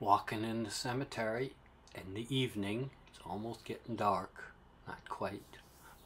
walking in the cemetery in the evening. It's almost getting dark. Not quite.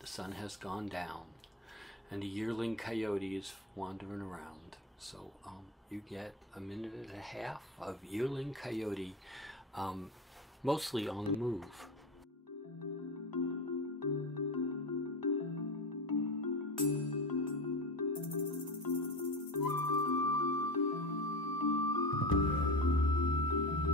The sun has gone down. And the yearling coyote is wandering around. So um, you get a minute and a half of yearling coyote um, mostly on the move.